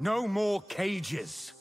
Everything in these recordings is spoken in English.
No more cages.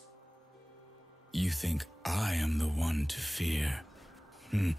You think I am the one to fear? Hmm.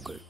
போக்கு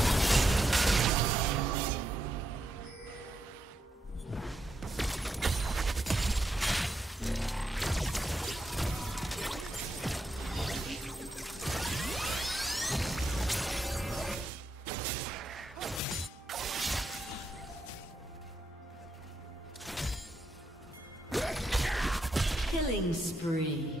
Killing spree.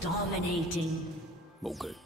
Dominating. Okay.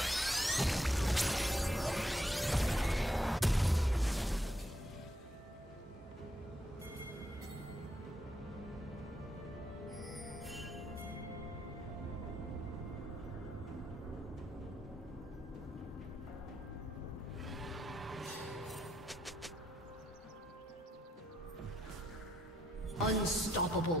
Unstoppable.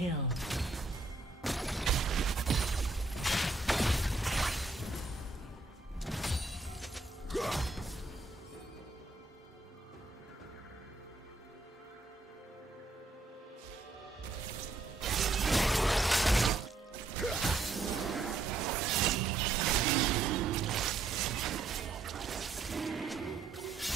Kill.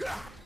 Blue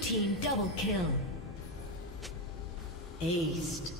team double kill. Aced.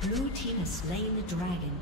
Blue team has slain the dragon.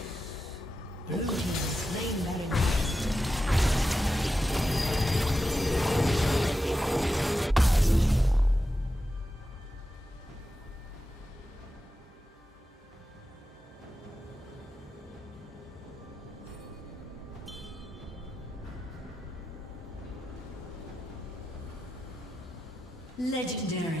Legendary.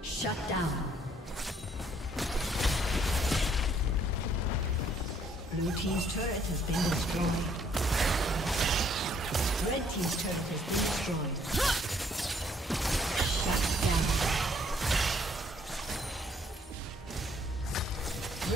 Shut down. Blue team's turret has been destroyed. Red team's turret has been destroyed. Shut down.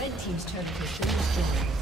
Red team's turret has been destroyed.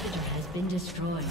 inhibitor has been destroyed.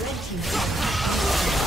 Red team.